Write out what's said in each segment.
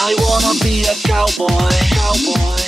I wanna be a cowboy, cowboy.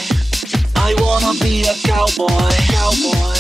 I wanna be a cowboy, cowboy.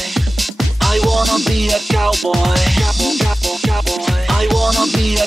I wanna be a cowboy, cowboy, cowboy. I wanna be a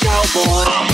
cowboy.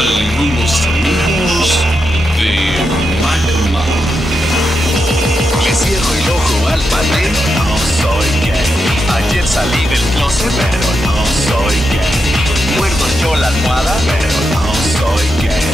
Algunos amigos de Magma. Le cierro el ojo al padre. No soy gay. Ayer salí del closet, pero no soy gay. Muerdo yo la almohada, pero no soy gay.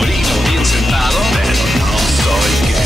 Orino bien sentado, pero no soy gay.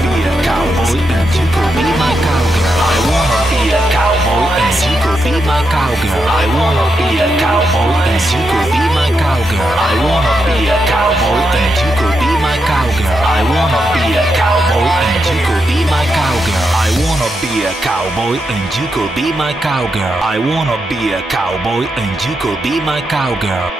be a cowboy and you could be my cowgirl. I wanna be a cowboy and you could be my cowgirl. I wanna be a cowboy and you could be my cowgirl. I wanna be a cowboy and you could be my cowgirl. I wanna be a cowboy and you could be my cowgirl. I wanna be a cowboy and you could be my cowgirl. I wanna be a cowboy and you could be my cowgirl.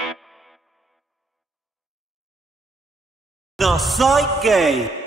No soy gay.